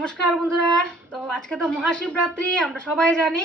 নমস্কার বন্ধুরা। তো আজকে তো মহাশিবরাত্রি, আমরা সবাই জানি।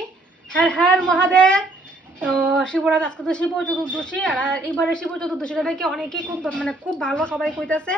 হ্যার হ্যার মহাদেব। তো শিবরাত, আজকে তো শিব চতুর্দশী, আর এইবারে শিব চতুর্দশীটা নাকি অনেকেই খুব মানে খুব ভালো সবাই কইতাছে।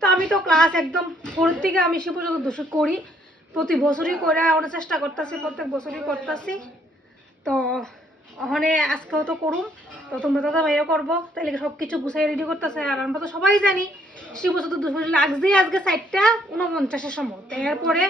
তো আমি তো ক্লাস একদম ফোর থেকে আমি শিব চতুর্দশী করি। প্রতি বছরই করে অনেক চেষ্টা করতেছি, প্রত্যেক বছরই করতেছি। তো ওখানে আজকেও তো করুম, তো তোমরা দাদা ভাইও করব। তাইলে সব কিছু গুছাই রেডি করতেছে, আর আমরা তো সবাই জানি, শিব চতুর্দশী লাগছে আজকে চারটা উনপঞ্চাশের সময়। তো এরপরে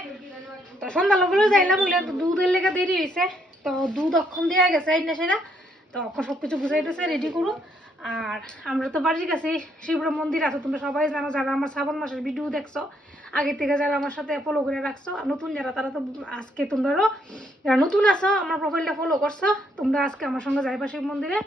তো সন্ধ্যা লগলেও যাইলাম বলে দুধের লেগে দেরি হয়েছে তো দুধ অক্ষণ দেওয়া গেছে না সেটা তো অক্ষণ সব কিছু গুছাইতেছে রেডি করুন। আর আমরা তো বাড়ির কাছে শিবর মন্দির আছে, তোমরা সবাই জানো যারা আমার শ্রাবণ মাসের ভিডিও দেখছ আগে থেকে যারা আমার সাথে ফলো করে রাখছো, আর নতুন যারা, তারা তো আজকে তোমরাও যারা নতুন আছো, আমার প্রোফাইলটা ফলো করছ, তোমরা আজকে আমার সঙ্গে যাইবা শিব মন্দিরে,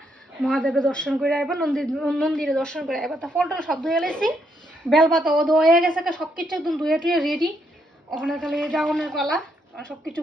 মহাদেবের দর্শন করে আইবা নন্দির মন্দিরে দর্শন করে আইবা। তা ফলটা সব ধুয়ে লাইছি বেলপাতা ও ধোয়া গেছে সব কিছু একদম ধুয়ে টুয়ে রেডি ওখানে খালি ডাউনের পালা সব কিছু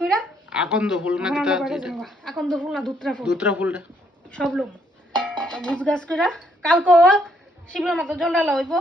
করে আকন্দ ফুল না কিতা বাড়ি যাব। এখন তো ফুল না দুত্রা ফুল? দুতরা ফুলটা। সব লোক। কালকেও শিবের মতো জল ডালা হইব।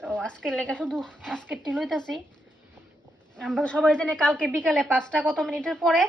তো আজকের শুধু আজকের টি লইতাছি। আমরা সবাই জানি কালকে বিকালে পাঁচটা কত মিনিটের পরে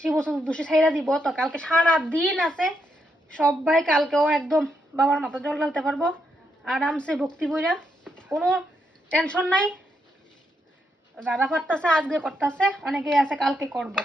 শিব চতুর্দশী ছাইরা দিব। তো কালকে সারা দিন আছে। সবাই কালকেও একদম বাবার মতো জল ঢালতে পারব। আরামসে ভক্তি বইরা কোনো টেনশন নাই। দাদা করতেছে আজকে করতেছে। অনেকেই আছে কালকে করব।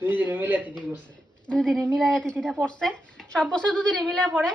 দুই দিনে মিলাই তিথিটা পড়ছে। সব বছর দুদিনে মিলাই পড়ে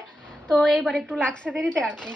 তো এইবার একটু লাগছে দেরিতে আর কি।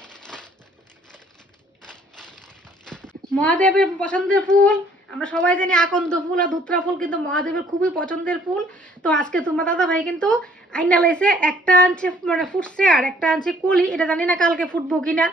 মহাদেবের পছন্দের ফুল আমরা সবাই জানি আকন্দ ফুল আর ধুত্রা ফুল কিন্তু মহাদেবের খুবই পছন্দের ফুল। তো আজকে তোমার দাদা ভাই কিন্তু আইনা লাইছে একটা আনছে মানে ফুটছে আর একটা আনছে কলি এটা জানি না কালকে ফুটবো কিনা।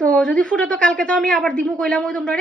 তো যদি ফুটে তো কালকে তো আমি আবার দিমু কইলাম ওই তোমরা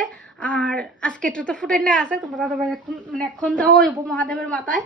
আর আজকে তো ফুটে না আছে তোমরা ভাই মানে এখন দেওয়া হইব মহাদেবের মাথায়।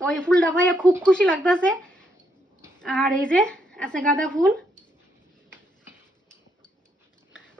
তো এই ফুলটা ভাইয়া খুব খুশি লাগতেছে। আর এই যে আছে গাঁদা ফুল।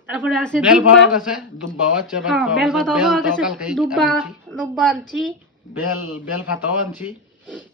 তারপরে আছে দুব্বা। দুব্বা আছে বেল হ্যাঁ পাতাও তো কালকে দুব্বা আনছি। দুব্বা আনছি। বেল বেল পাতাও আনছি।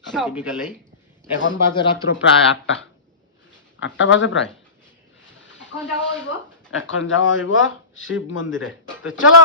আজকে বিকালে এখন বাজে রাত্র প্রায় আটটা। আটটা বাজে প্রায়। এখন যাওয়া হইব? এখন যাওয়া হইব শিব মন্দিরে। তো চলো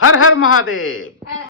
হর হর মহাদেব। হ্যাঁ,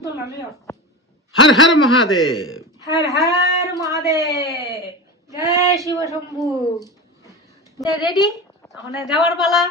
হর হর মহাদেব। হর হর মহাদেব। জয় শিব শম্ভু। রেডি ওখানে যাওয়ার পালা।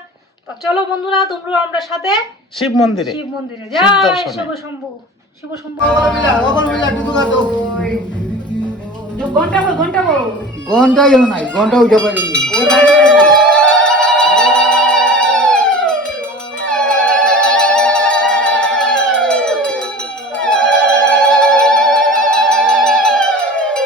তো চলো বন্ধুরা তোমরা আমরা সাথে শিব মন্দিরে। শিব মন্দিরে। জয় শিব শম্ভু। শিব শম্ভু। ঘণ্টা বল ঘণ্টা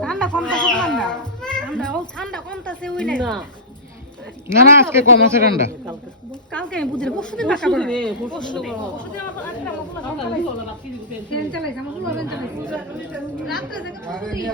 ঠান্ডা কমতাছে ঠান্ডা ঠান্ডা ও ঠান্ডা কমতাছে ওই না না না আজকে কম আছে ঠান্ডা কালকে আমি বুঝলে পরশু দিন টাকা পড়ে পরশু দিন পরশু দিন আমার আজকে আমার ফুলা চালাইছে আমার ফুলা ফ্যান চালাইছে রাত্রে থেকে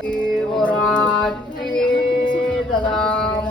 শিবরাত্রি দদাম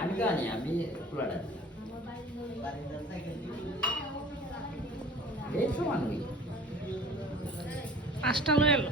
আমি জানি আমি খোলাটা দেখছ মানুষ। পাঁচটা লয়ে এলো।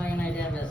লাগে না এটা